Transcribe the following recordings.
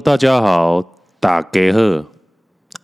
大家好，大家好，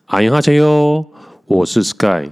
阿英哈切哟，我是 Sky。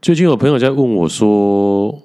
最近有朋友在问我说，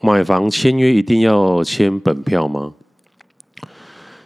买房签约一定要签本票吗？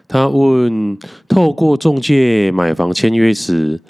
他问，透过中介买房签约时，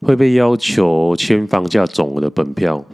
会被要求签房价总额的本票？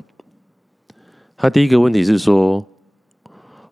他第一个问题是说，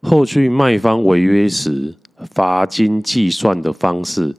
后续卖方违约时，罚金计算的方式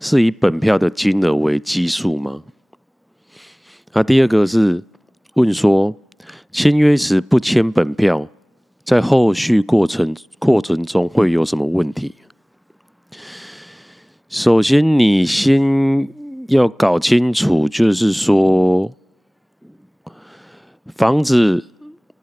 是以本票的金额为基数吗？那第二个是问说，签约时不签本票，在后续过程过程中会有什么问题？首先，你先要搞清楚，就是说，房子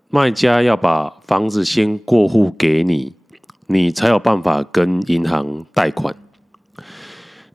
卖家要把房子先过户给你。你才有办法跟银行贷款。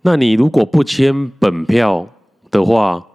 那你如果不签本票的话，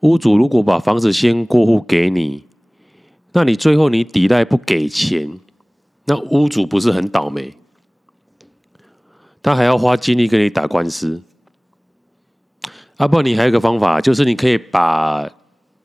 屋主如果把房子先过户给你，那你最后你抵赖不给钱，那屋主不是很倒霉？他还要花精力跟你打官司。啊，不你还有个方法，就是你可以把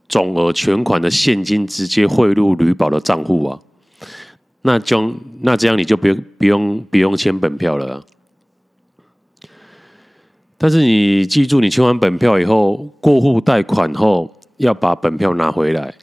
总额全款的现金直接汇入履保的账户啊。那就那这样你就不用不用不用签本票了啊。但是你记住，你签完本票以后，过户贷款后要把本票拿回来。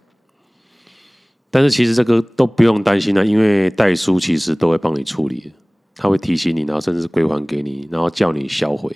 但是其实这个都不用担心啊，因为代书其实都会帮你处理，他会提醒你，然后甚至归还给你，然后叫你销毁。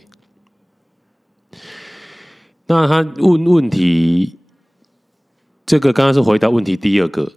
那他问问题，这个刚刚是回答问题第二个。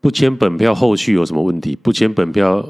不签本票，后续有什么问题？不签本票，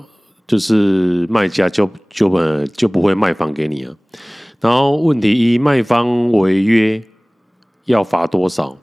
就是卖家就就不就不会卖房给你啊。然后问题一，卖方违约要罚多少？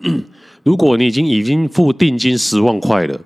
如果你已经已经付定金十万块了，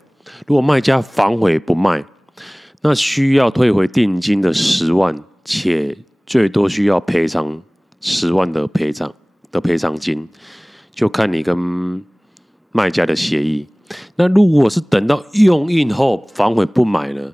如果卖家反悔不卖，那需要退回定金的十万，且最多需要赔偿十万的赔偿的赔偿金，就看你跟卖家的协议。那如果是等到用印后反悔不买呢？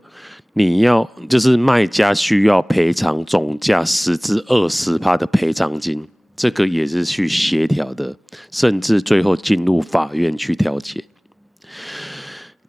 你要就是卖家需要赔偿总价十至二十趴的赔偿金，这个也是去协调的，甚至最后进入法院去调解。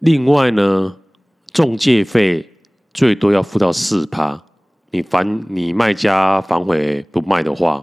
另外呢，中介费最多要付到四趴，你反你卖家反悔不卖的话，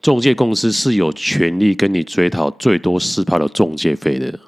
中介公司是有权利跟你追讨最多四趴的中介费的。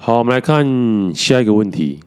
好，我们来看下一个问题。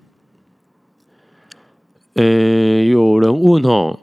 呃，有人问哦，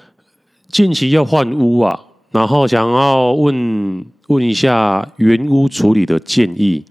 近期要换屋啊，然后想要问问一下原屋处理的建议。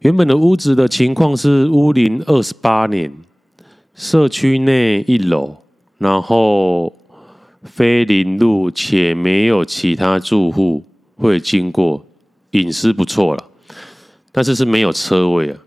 原本的屋子的情况是屋龄二十八年，社区内一楼，然后非邻路且没有其他住户会经过，隐私不错了。但是是没有车位啊，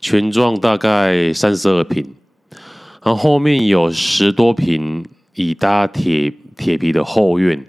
全幢大概三十二坪，然后后面有十多坪已搭铁铁皮的后院，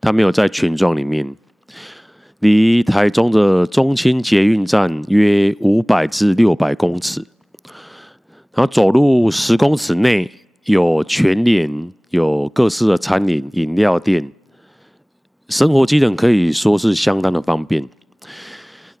它没有在全幢里面，离台中的中清捷运站约五百至六百公尺，然后走路十公尺内有全联，有各式的餐饮、饮料店，生活机能可以说是相当的方便。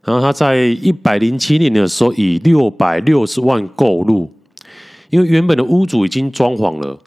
然后他在一百零七年的时候以六百六十万购入，因为原本的屋主已经装潢了，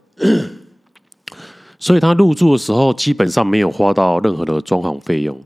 所以他入住的时候基本上没有花到任何的装潢费用。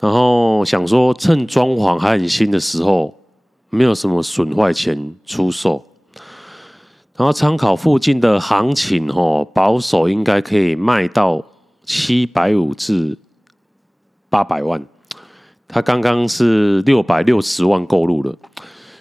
然后想说趁装潢还很新的时候，没有什么损坏钱出售。然后参考附近的行情，哦，保守应该可以卖到七百五至八百万。他刚刚是六百六十万购入了，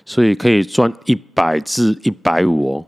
所以可以赚一百至一百五哦，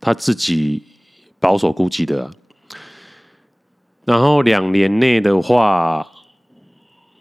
他自己保守估计的啊。然后两年内的话，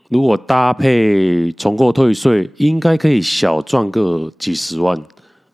如果搭配重购退税，应该可以小赚个几十万。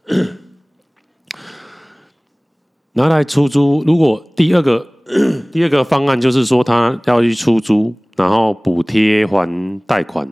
拿来出租，如果第二个 第二个方案就是说他要去出租。然后补贴还贷款，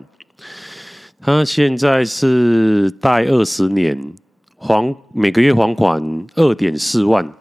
他现在是贷二十年，还每个月还款二点四万。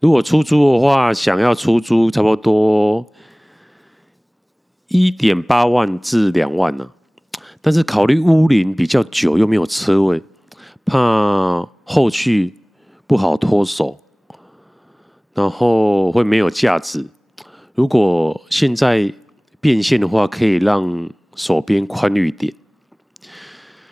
如果出租的话，想要出租差不多一点八万至两万呢、啊。但是考虑屋龄比较久，又没有车位，怕后续不好脱手，然后会没有价值。如果现在变现的话，可以让手边宽裕点。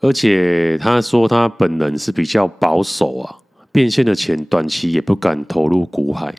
而且他说他本人是比较保守啊。变现的钱，短期也不敢投入股海。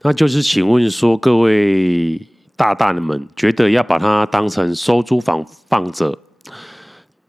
那就是请问说，各位大大们，觉得要把它当成收租房放着，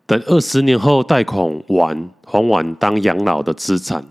等二十年后贷款完还完当养老的资产，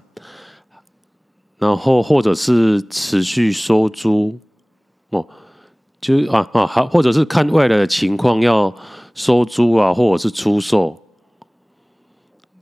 然后或者是持续收租哦，就是啊啊，好，或者是看未来的情况要收租啊，或者是出售，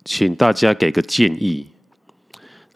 请大家给个建议。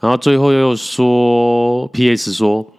然后最后又说，P.S. 说，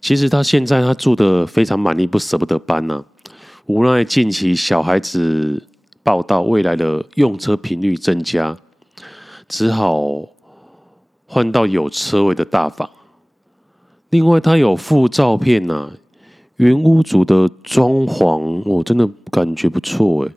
其实他现在他住的非常满意，不舍不得搬呢、啊。无奈近期小孩子报道，未来的用车频率增加，只好换到有车位的大房。另外，他有附照片呢、啊，原屋主的装潢，我真的感觉不错诶。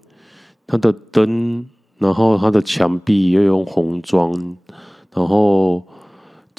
他的灯，然后他的墙壁要用红砖，然后。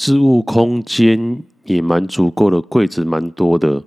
置物空间也蛮足够的，柜子蛮多的。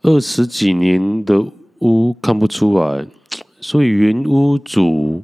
二十几年的屋看不出来，所以原屋主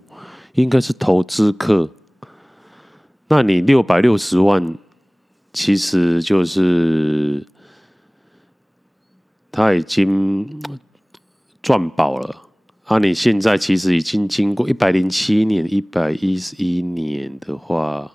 应该是投资客。那你六百六十万，其实就是他已经赚饱了。啊，你现在其实已经经过一百零七年、一百一十一年的话。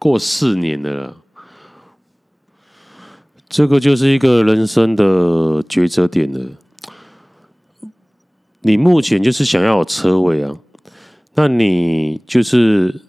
过四年了，这个就是一个人生的抉择点了。你目前就是想要有车位啊，那你就是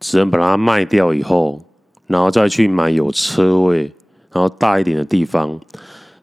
只能把它卖掉以后，然后再去买有车位，然后大一点的地方。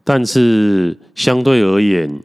但是相对而言，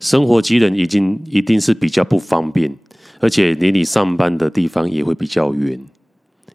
生活机能已经一定是比较不方便，而且离你上班的地方也会比较远。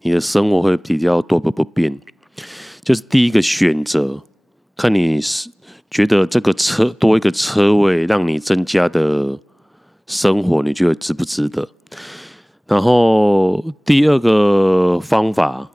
你的生活会比较多不不便，就是第一个选择，看你是觉得这个车多一个车位，让你增加的生活，你觉得值不值得？然后第二个方法，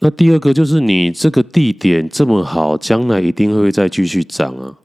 那第二个就是你这个地点这么好，将来一定会再继续涨啊！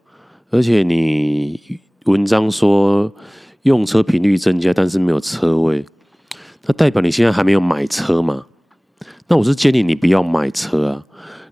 而且你文章说用车频率增加，但是没有车位。那代表你现在还没有买车嘛？那我是建议你不要买车啊！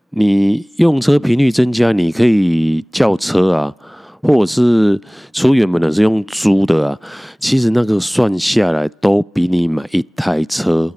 你用车频率增加，你可以叫车啊，或者是出远门的是用租的啊。其实那个算下来都比你买一台车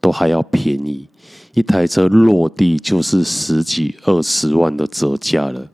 都还要便宜，一台车落地就是十几二十万的折价了。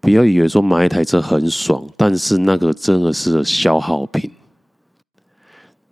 不要以为说买一台车很爽，但是那个真的是消耗品。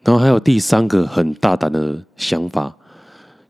然后还有第三个很大胆的想法，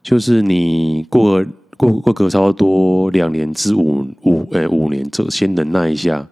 就是你过过过个差不多两年至五五诶五年，这先忍耐一下，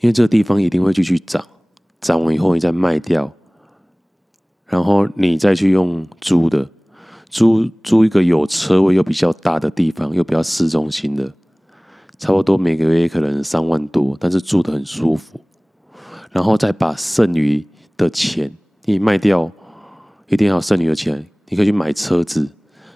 因为这个地方一定会继续涨，涨完以后你再卖掉，然后你再去用租的，租租一个有车位又比较大的地方，又比较市中心的，差不多每个月可能三万多，但是住得很舒服，然后再把剩余的钱。你卖掉，一定要剩余的钱，你可以去买车子，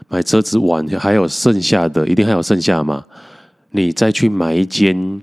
买车子完还有剩下的，一定还有剩下嘛？你再去买一间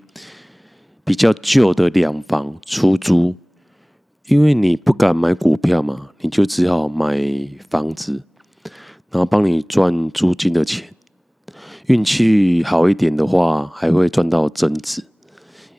比较旧的两房出租，因为你不敢买股票嘛，你就只好买房子，然后帮你赚租金的钱。运气好一点的话，还会赚到增值。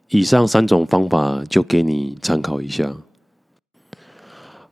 以上三种方法就给你参考一下。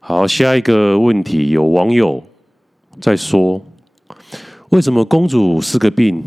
好，下一个问题，有网友在说，为什么公主是个病？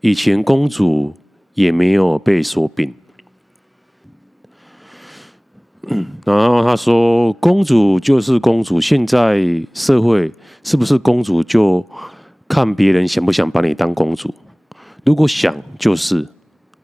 以前公主也没有被说病。然后他说，公主就是公主，现在社会是不是公主就看别人想不想把你当公主？如果想就是，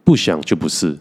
不想就不是。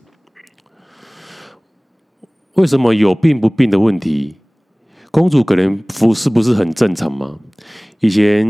为什么有病不病的问题？公主可能服侍不是很正常吗？以前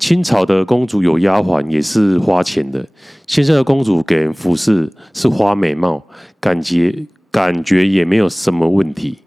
清朝的公主有丫鬟也是花钱的，现在的公主给人服侍是花美貌，感觉感觉也没有什么问题。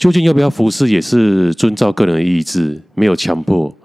究竟要不要服侍，也是遵照个人的意志，没有强迫。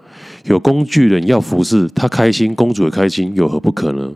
有工具人要服侍，他开心，公主也开心，有何不可呢？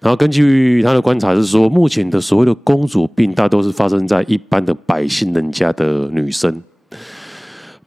然后根据他的观察是说，目前的所谓的公主病，大都是发生在一般的百姓人家的女生，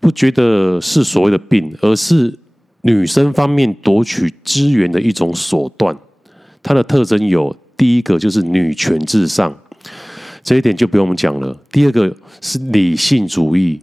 不觉得是所谓的病，而是女生方面夺取资源的一种手段。它的特征有第一个就是女权至上，这一点就不用我们讲了。第二个是理性主义，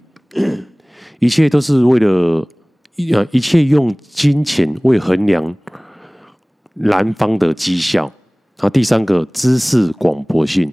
一切都是为了。呃，一切用金钱为衡量男方的绩效。然后第三个，知识广博性，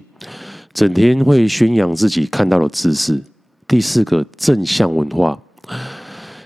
整天会宣扬自己看到的知识。第四个，正向文化，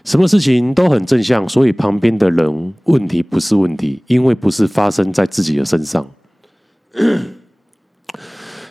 什么事情都很正向，所以旁边的人问题不是问题，因为不是发生在自己的身上。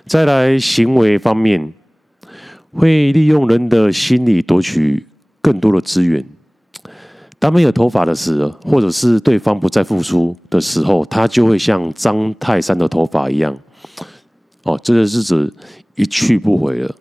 再来，行为方面，会利用人的心理夺取更多的资源。当没有头发的时候，或者是对方不再付出的时候，他就会像张泰山的头发一样，哦，这个是指一去不回了。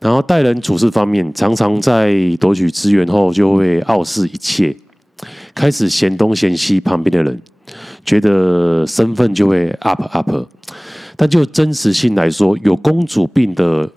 然后待人处事方面，常常在夺取资源后，就会傲视一切，开始嫌东嫌西旁边的人，觉得身份就会 up up。但就真实性来说，有公主病的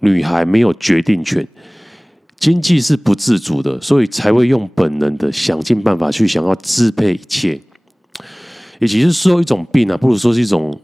女孩没有决定权。经济是不自主的，所以才会用本能的想尽办法去想要支配一切。也其是说一种病啊，不如说是一种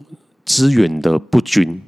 资源的不均。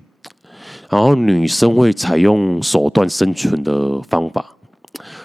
然后女生会采用手段生存的方法。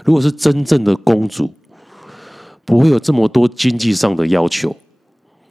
如果是真正的公主，不会有这么多经济上的要求。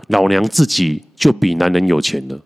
老娘自己就比男人有钱了。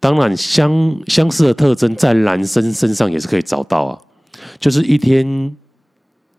当然，相相似的特征在男生身上也是可以找到啊。就是一天，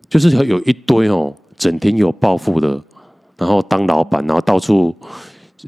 就是有一堆哦，整天有抱负的，然后当老板，然后到处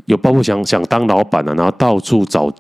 有抱负想想当老板啊，然后到处找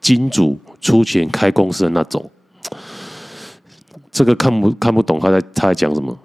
金主出钱开公司的那种。这个看不看不懂他在他在讲什么？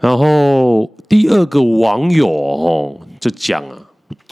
然后第二个网友哦，就讲啊，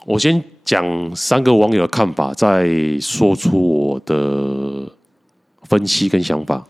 我先讲三个网友的看法，再说出我的分析跟想法。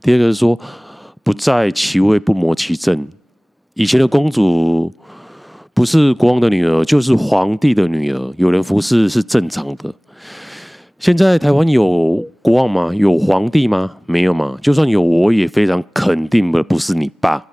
第二个是说，不在其位不谋其政。以前的公主不是国王的女儿，就是皇帝的女儿，有人服侍是正常的。现在台湾有国王吗？有皇帝吗？没有吗？就算有，我也非常肯定的不是你爸。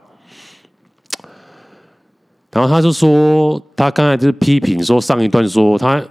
然后他就说，他刚才就是批评说，上一段说他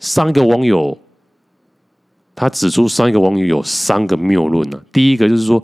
上一个网友。他指出，上一个网友有三个谬论呢。第一个就是说，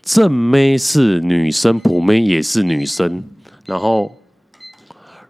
正妹是女生，普妹也是女生，然后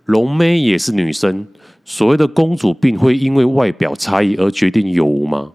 龙妹也是女生。所谓的公主病会因为外表差异而决定有无吗？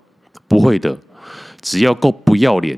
不会的，只要够不要脸，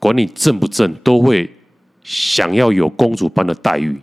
管你正不正，都会想要有公主般的待遇。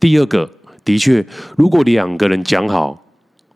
第二个，的确，如果两个人讲好，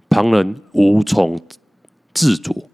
旁人无从自主。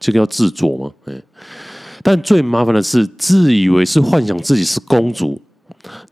这个叫自作吗？哎，但最麻烦的是，自以为是幻想自己是公主，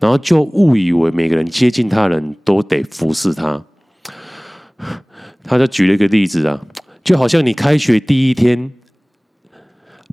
然后就误以为每个人接近他人都得服侍他。他就举了一个例子啊，就好像你开学第一天，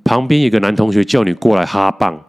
旁边有个男同学叫你过来哈棒，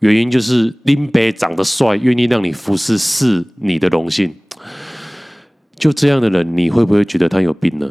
原因就是林北长得帅，愿意让你服侍是你的荣幸。就这样的人，你会不会觉得他有病呢？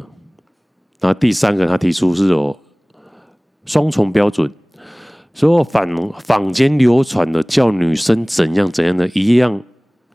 然后第三个，他提出是有。双重标准，所有坊坊间流传的叫女生怎样怎样的，一样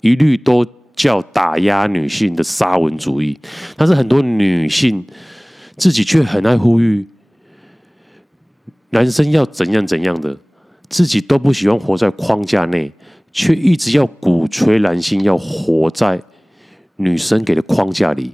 一律都叫打压女性的沙文主义。但是很多女性自己却很爱呼吁男生要怎样怎样的，自己都不喜欢活在框架内，却一直要鼓吹男性要活在女生给的框架里，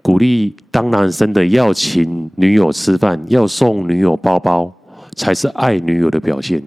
鼓励当男生的要请女友吃饭，要送女友包包，才是爱女友的表现。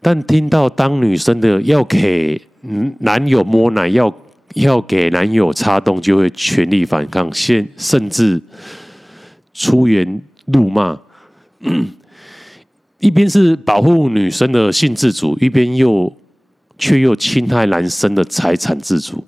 但听到当女生的要给男友摸奶，要要给男友插洞，就会全力反抗，甚至出言怒骂。一边是保护女生的性自主，一边又却又侵害男生的财产自主，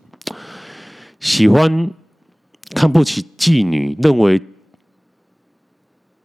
喜欢看不起妓女，认为。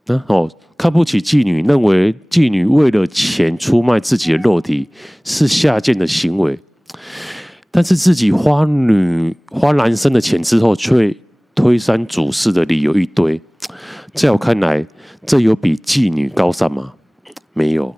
啊哦，看不起妓女，认为妓女为了钱出卖自己的肉体是下贱的行为，但是自己花女花男生的钱之后，却推三阻四的理由一堆。在我看来，这有比妓女高尚吗？没有，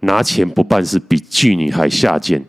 拿钱不办事比妓女还下贱。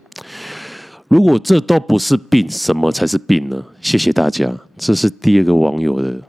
如果这都不是病，什么才是病呢？谢谢大家，这是第二个网友的。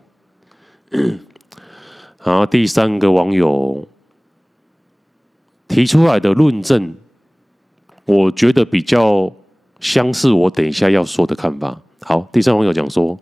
然后第三个网友提出来的论证，我觉得比较相似。我等一下要说的看法。好，第三网友讲说，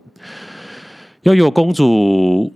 要有公主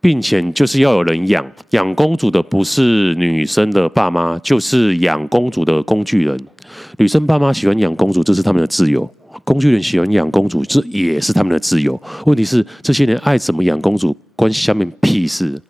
并且，就是要有人养。养公主的不是女生的爸妈，就是养公主的工具人。女生爸妈喜欢养公主，这是他们的自由。工具人喜欢养公主，这也是他们的自由。问题是，这些人爱怎么养公主，关下面屁事。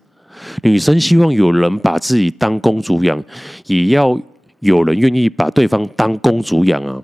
女生希望有人把自己当公主养，也要有人愿意把对方当公主养啊。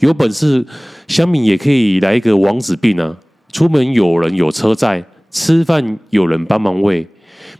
有本事，乡民也可以来一个王子病啊。出门有人有车在，吃饭有人帮忙喂，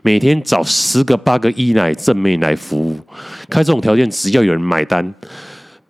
每天找十个八个一奶正妹来服务。开这种条件，只要有人买单，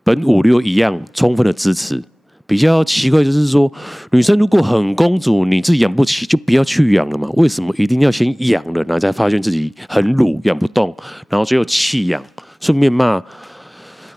本五六一样，充分的支持。比较奇怪就是说，女生如果很公主，你自己养不起，就不要去养了嘛。为什么一定要先养了，然后才发现自己很鲁，养不动，然后最后弃养，顺便骂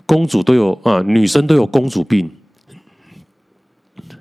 公主都有啊，女生都有公主病。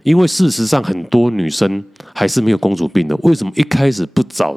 因为事实上，很多女生还是没有公主病的。为什么一开始不找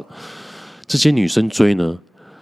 这些女生追呢？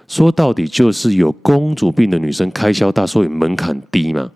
说到底，就是有公主病的女生开销大，所以门槛低嘛。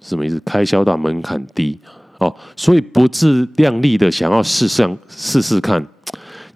什么意思？开销大，门槛低哦，所以不自量力的想要试上试试看。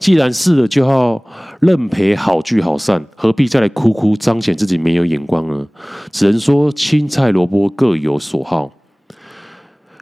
既然试了，就要认赔，好聚好散，何必再来哭哭彰显自己没有眼光呢？只能说青菜萝卜各有所好。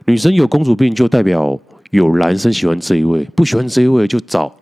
女生有公主病，就代表有男生喜欢这一位，不喜欢这一位就找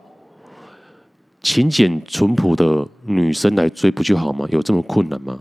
勤俭淳朴的女生来追，不就好吗？有这么困难吗？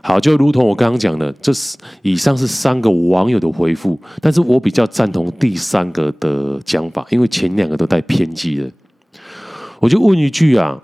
好，就如同我刚刚讲的，这是以上是三个网友的回复，但是我比较赞同第三个的讲法，因为前两个都带偏激的。我就问一句啊，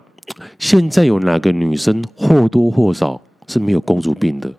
现在有哪个女生或多或少是没有公主病的？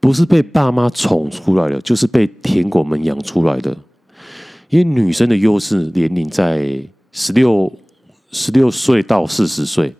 不是被爸妈宠出来的，就是被舔狗们养出来的。因为女生的优势年龄在十六十六岁到四十岁，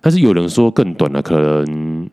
但是有人说更短了，可能。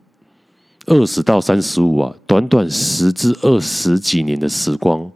二十到三十五啊，短短十至二十几年的时光，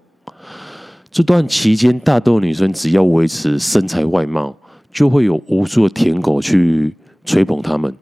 这段期间，大多女生只要维持身材外貌，就会有无数的舔狗去吹捧她们，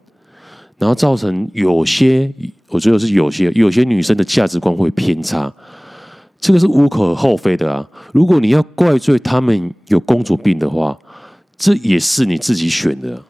然后造成有些，我觉得是有些有些女生的价值观会偏差，这个是无可厚非的啊。如果你要怪罪她们有公主病的话，这也是你自己选的。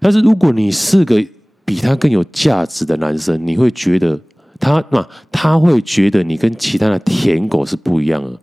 但是如果你是个比他更有价值的男生，你会觉得他那他会觉得你跟其他的舔狗是不一样的。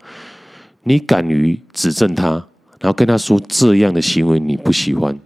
你敢于指正他，然后跟他说这样的行为你不喜欢，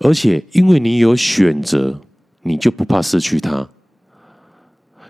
而且因为你有选择，你就不怕失去他。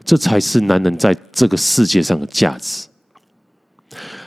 这才是男人在这个世界上的价值。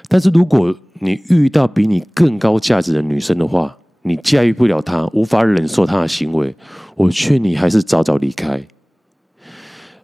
但是如果你遇到比你更高价值的女生的话，你驾驭不了她，无法忍受她的行为，我劝你还是早早离开，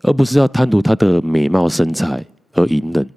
而不是要贪图她的美貌身材而隐忍。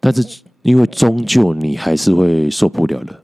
但是因为终究你还是会受不了的，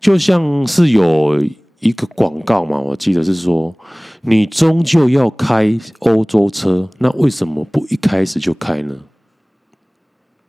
就像是有一个广告嘛，我记得是说，你终究要开欧洲车，那为什么不一开始就开呢？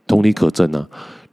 同理可证啊。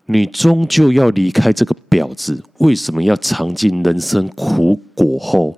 你终究要离开这个婊子，为什么要尝尽人生苦果后，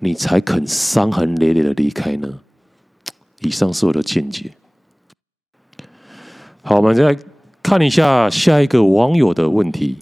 你才肯伤痕累累的离开呢？以上是我的见解。好，我们再来看一下下一个网友的问题，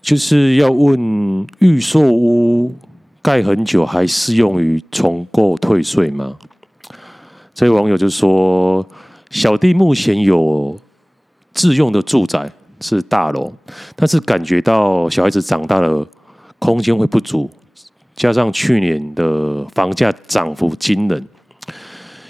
就是要问预售屋盖很久还适用于重购退税吗？这位网友就说：“小弟目前有。”自用的住宅是大楼，但是感觉到小孩子长大了空间会不足，加上去年的房价涨幅惊人，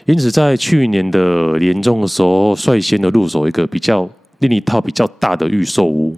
因此在去年的年终的时候，率先的入手一个比较另一套比较大的预售屋。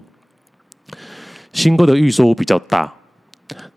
新购的预售比较大，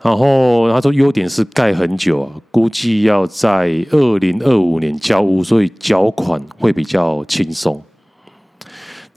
然后他说优点是盖很久啊，估计要在二零二五年交屋，所以缴款会比较轻松。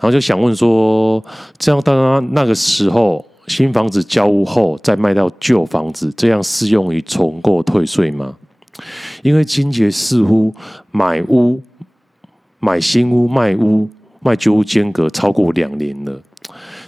然后就想问说，这样当然那个时候新房子交屋后再卖到旧房子，这样适用于重购退税吗？因为金杰似乎买屋、买新屋、卖屋、卖旧屋间隔超过两年了。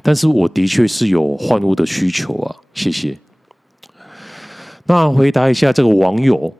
但是我的确是有换屋的需求啊，谢谢。那回答一下这个网友，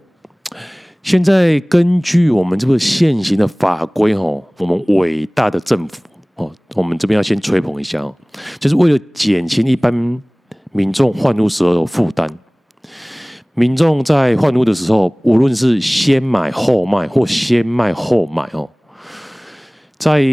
现在根据我们这个现行的法规哦，我们伟大的政府哦，我们这边要先吹捧一下哦，就是为了减轻一般民众换屋时候的负担，民众在换屋的时候，无论是先买后卖或先卖后买哦。在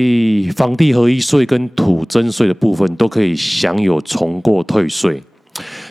房地合一税跟土增税的部分都可以享有重购退税，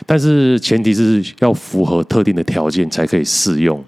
但是前提是要符合特定的条件才可以适用。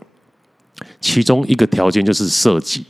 其中一个条件就是设计，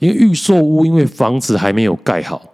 因为预售屋因为房子还没有盖好，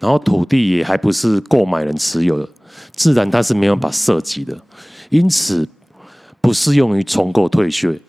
然后土地也还不是购买人持有的，自然它是没有办法设计的，因此不适用于重购退税。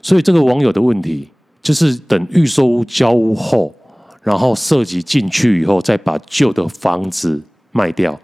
所以这个网友的问题。就是等预售屋交屋后，然后涉及进去以后，再把旧的房子卖掉，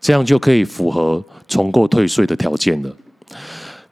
这样就可以符合重购退税的条件了。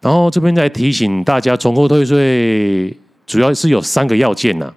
然后这边再提醒大家，重购退税主要是有三个要件呐。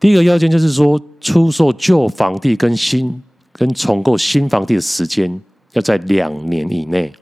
第一个要件就是说，出售旧房地跟新跟重购新房地的时间要在两年以内。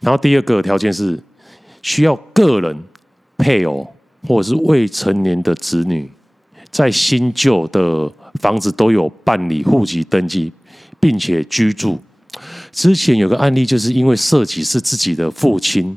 然后第二个条件是需要个人配偶。或者是未成年的子女，在新旧的房子都有办理户籍登记，并且居住。之前有个案例，就是因为设籍是自己的父亲，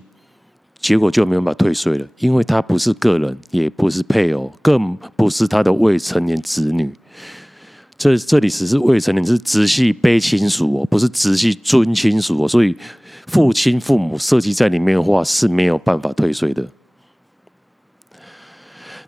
结果就没有办法退税了，因为他不是个人，也不是配偶，更不是他的未成年子女。这这里只是未成年，是直系卑亲属哦，不是直系尊亲属哦。所以父亲、父母设籍在里面的话，是没有办法退税的。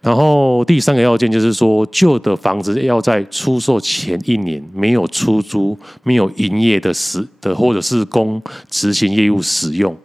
然后第三个要件就是说，旧的房子要在出售前一年没有出租、没有营业的时的，或者是供执行业务使用，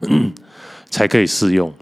才可以适用。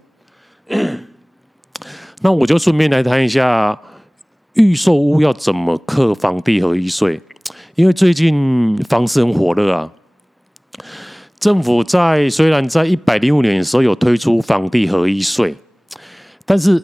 那我就顺便来谈一下预售屋要怎么课房地合一税，因为最近房市很火热啊。政府在虽然在一百零五年的时候有推出房地合一税，但是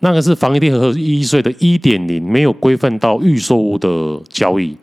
那个是房地合一税的一点零，没有规范到预售屋的交易，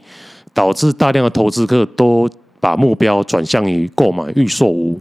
导致大量的投资客都把目标转向于购买预售屋，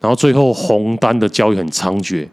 然后最后红单的交易很猖獗，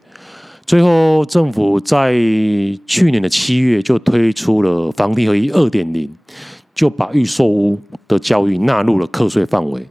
最后政府在去年的七月就推出了房地合一二点零，就把预售屋的交易纳入了课税范围。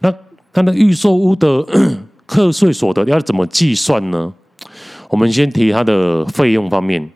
那它的预售屋的 课税所得要怎么计算呢？我们先提它的费用方面，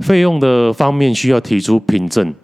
费用的方面需要提出凭证。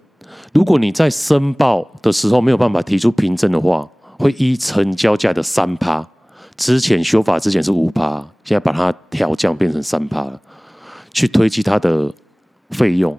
如果你在申报的时候没有办法提出凭证的话，会依成交价的三趴，之前修法之前是五趴，现在把它调降变成三趴了，去推计它的费用，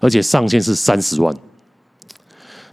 而且上限是三十万。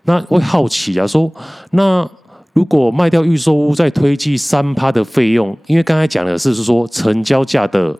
那会好奇啊，说那。如果卖掉预售屋，再推计三趴的费用，因为刚才讲的是说成交价的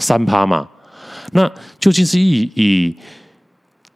三趴嘛，那究竟是以以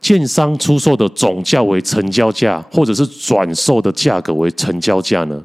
建商出售的总价为成交价，或者是转售的价格为成交价呢？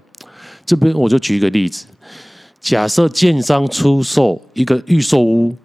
这边我就举一个例子，假设建商出售一个预售屋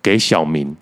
给小明，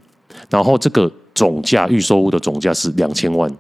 然后这个总价预售屋的总价是两千万，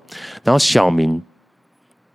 然后小明。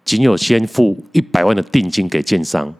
仅有先付一百万的定金给建商，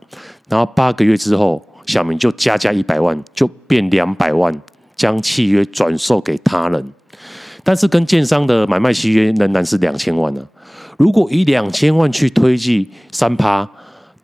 然后八个月之后，小明就加价一百万，就变两百万，将契约转售给他人。但是跟建商的买卖契约仍然是两千万呢、如果以两千万去推计三趴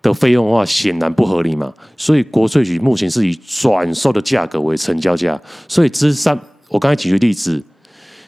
的费用的话，显然不合理嘛。所以国税局目前是以转售的价格为成交价。所以之三，我刚才举个例子。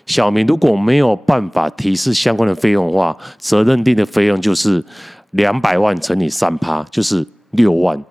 小明如果没有办法提示相关的费用的话，责任定的费用就是两百万乘以三趴就是六万，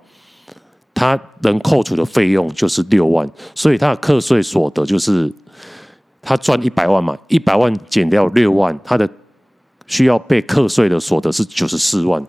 他能扣除的费用就是六万，所以他的课税所得就是他赚一百万嘛，一百万减掉六万，他的需要被课税的所得是九十四万。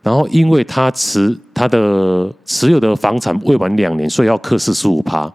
然后，因为他持他的持有的房产未满两年，所以要课四十五趴，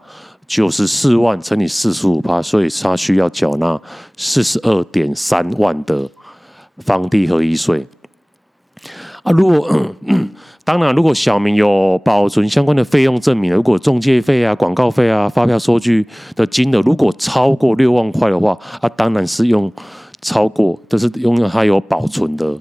九十四万乘以四十五趴，所以他需要缴纳四十二点三万的房地合一税。啊，如果当然，如果小明有保存相关的费用证明，如果中介费啊、广告费啊、发票收据的金额如果超过六万块的话，啊，当然是用超过，就是用他有保存的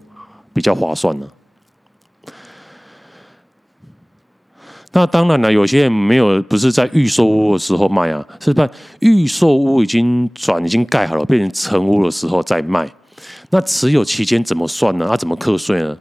比较划算呢、那当然了，有些人没有，不是在预售屋的时候卖啊，是在预售屋已经转、已经盖好了，变成成屋的时候再卖。那持有期间怎么算呢？他、怎么课税呢？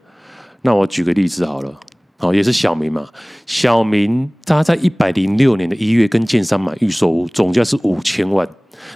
那我举个例子好了，好，也是小明嘛。小明他在一百零六年的一月跟建商买预售屋，总价是五千万。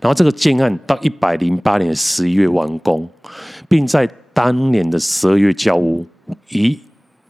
然后这个建案到一百零八年的十一月完工，并在当年的十二月交屋，移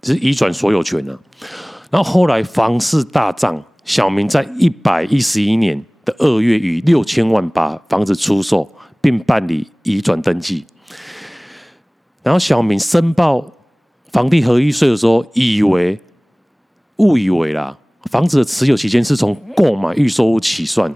是移转所有权了、啊。然后后来房市大涨，小明在一百一十一年的二月以六千万把房子出售，并办理移转登记。然后小明申报房地合一税的时候，以为误以为啦，房子的持有期间是从购买预售屋起算，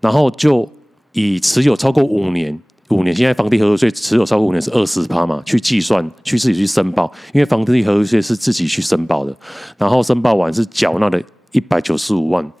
然后就以持有超过五年。五年，现在房地合一税持有超过五年是二十趴嘛？去计算，去自己去申报，因为房地合一税是自己去申报的，然后申报完是缴纳了一百九十五万，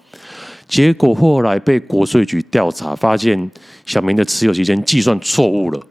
结果后来被国税局调查，发现小明的持有期间计算错误了，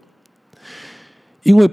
因为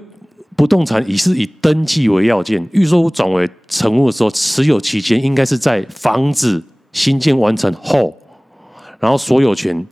不动产已是以登记为要件，预售屋转为成屋的时候，持有期间应该是在房子新建完成后，然后所有权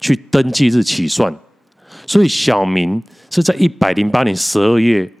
去登记日起算。所以小明是在一百零八年十二月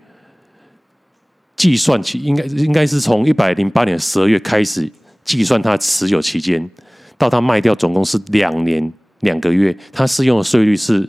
计算起，应该应该是从一百零八年十二月开始计算他持有期间，到他卖掉总共是两年两个月，他适用的税率是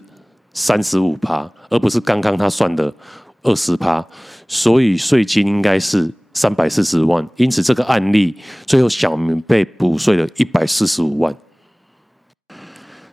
三十五趴，而不是刚刚他算的二十趴，所以税金应该是三百四十万，因此这个案例最后小明被补税了一百四十五万。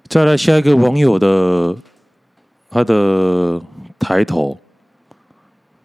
再来下一个网友的。他的抬头，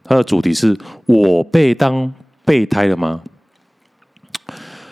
他的主题是我被当备胎了吗？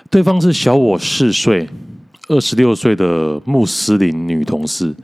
对方是小我四岁，二十六岁的穆斯林女同事，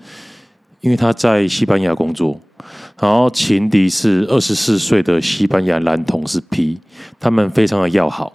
因为她在西班牙工作。然后情敌是二十四岁的西班牙男同事 P，他们非常的要好。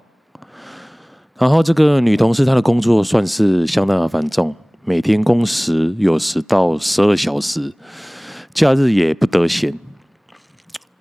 然后这个女同事她的工作算是相当的繁重，每天工时有时到十二小时。假日也不得闲。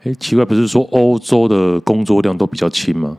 哎，奇怪，不是说欧洲的工作量都比较轻吗？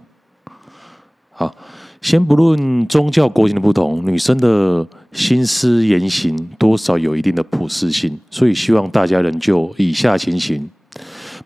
好，先不论宗教国情的不同，女生的心思言行多少有一定的普适性，所以希望大家能就以下情形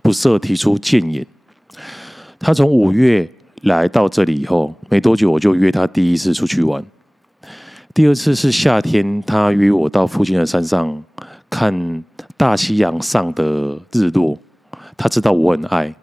不设提出建言。她从五月来到这里以后，没多久我就约她第一次出去玩。第二次是夏天，她约我到附近的山上。看大西洋上的日落，他知道我很爱，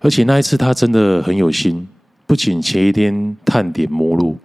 而且那一次他真的很有心，不仅前一天探点魔路，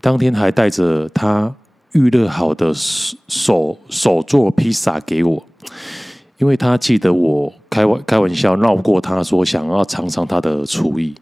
当天还带着他预热好的手手做披萨给我，因为他记得我开玩开玩笑闹过他说想要尝尝他的厨艺，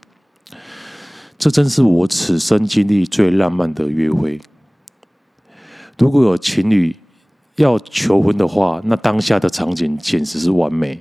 这真是我此生经历最浪漫的约会。如果有情侣。要求婚的话，那当下的场景简直是完美。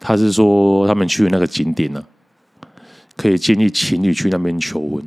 他是说他们去那个景点呢、啊，可以建议情侣去那边求婚。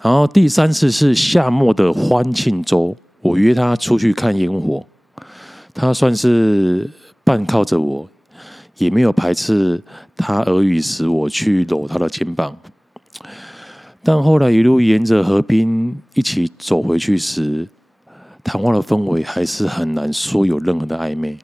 然后第三次是夏末的欢庆周，我约他出去看烟火，他算是半靠着我，也没有排斥他耳语时我去搂他的肩膀。但后来一路沿着河边一起走回去时，谈话的氛围还是很难说有任何的暧昧。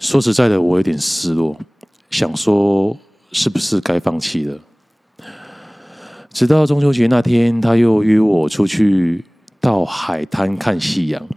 说实在的，我有点失落，想说是不是该放弃了。直到中秋节那天，他又约我出去到海滩看夕阳，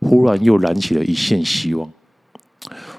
忽然又燃起了一线希望。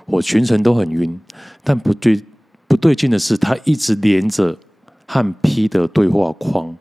我全程都很晕，但不对不对劲的是，他一直连着和 P 的对话框，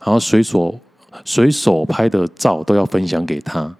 然后随手随手拍的照都要分享给他，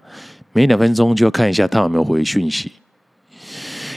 每两分钟就要看一下他有没有回讯息，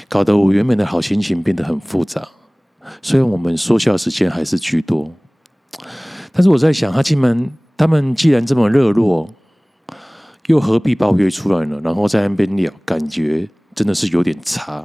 搞得我原本的好心情变得很复杂。虽然我们说笑时间还是居多，但是我在想，他进门他们既然这么热络，又何必把我约出来呢？然后在那边聊，感觉真的是有点差。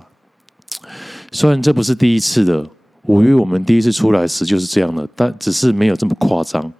虽然这不是第一次的，五月我们第一次出来时就是这样的，但只是没有这么夸张。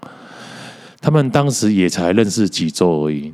他们当时也才认识几周而已，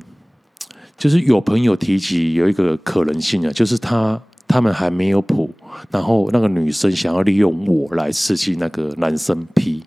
就是有朋友提及有一个可能性啊，就是他他们还没有谱，然后那个女生想要利用我来刺激那个男生 P。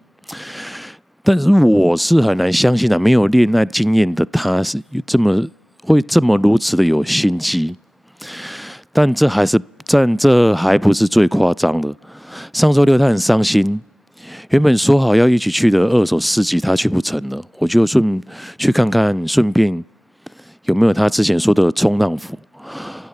但是我是很难相信的，没有恋爱经验的他是这么会这么如此的有心机。但这还是，但这还不是最夸张的。上周六他很伤心，原本说好要一起去的二手市集他去不成了，我就顺去看看，顺便有没有他之前说的冲浪服。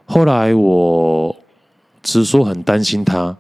后来我直说很担心他。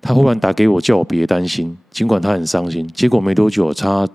他忽然打给我，叫我别担心，尽管他很伤心。结果没多久，他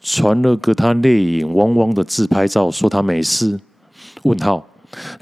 传了个他泪眼汪汪的自拍照，说他没事。问号，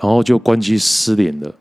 然后就关机失联了。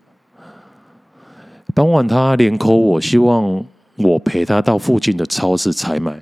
当晚他连 call 我，希望我陪他到附近的超市采买。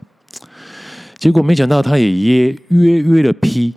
结果没想到，他也约约约了 P，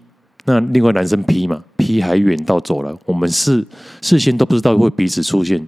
那另外男生 P 嘛，P 还远道走了。我们是事先都不知道会彼此出现，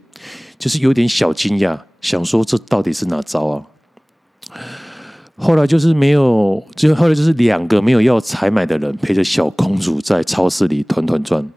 就是有点小惊讶。想说这到底是哪招啊？后来就是没有，就后来就是两个没有要采买的人陪着小公主在超市里团团转。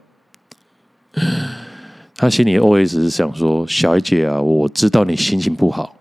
他心里 OS 是想说：“小姐啊，我知道你心情不好，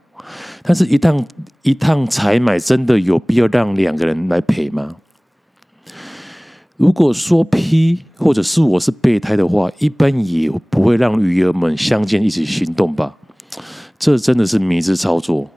但是一趟一趟采买真的有必要让两个人来陪吗？如果说 P 或者是我是备胎的话，一般也不会让鱼儿们相见一起行动吧。”这真的是迷之操作，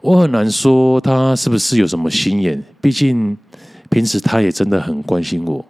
我很难说他是不是有什么心眼。毕竟平时他也真的很关心我。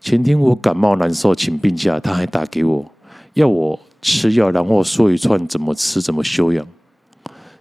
前天我感冒难受，请病假，他还打给我，要我吃药，然后说一串怎么吃、怎么休养，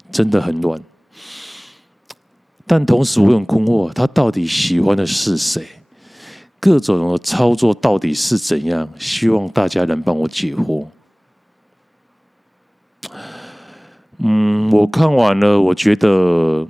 真的很乱。但同时我很困惑，他到底喜欢的是谁？各种的操作到底是怎样？希望大家能帮我解惑。嗯，我看完了，我觉得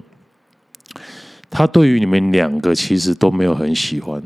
他对于你们两个其实都没有很喜欢，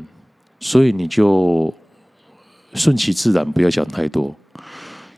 所以你就顺其自然，不要想太多。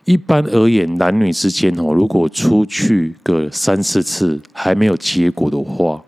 一般而言，男女之间哦，如果出去个三四次还没有结果的话，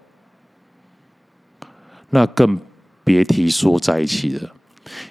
那更别提说在一起了。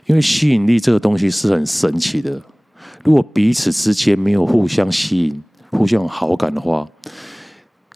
因为吸引力这个东西是很神奇的，如果彼此之间没有互相吸引。互相有好感的话，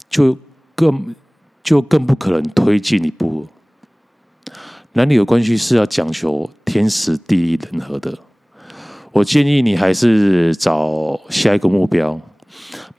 就更就更不可能推进一步。男女有关系是要讲求天时地利人和的。我建议你还是找下一个目标，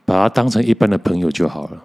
把他当成一般的朋友就好了，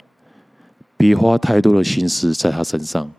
别花太多的心思在他身上。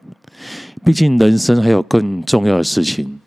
毕竟人生还有更重要的事情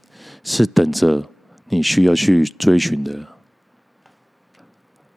是等着你需要去追寻的。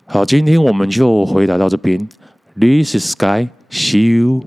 好，今天我们就回答到这边。This is Sky. See you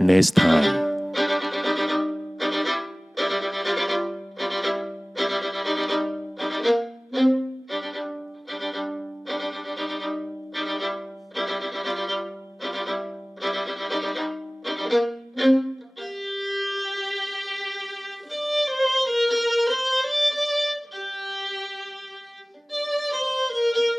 next time.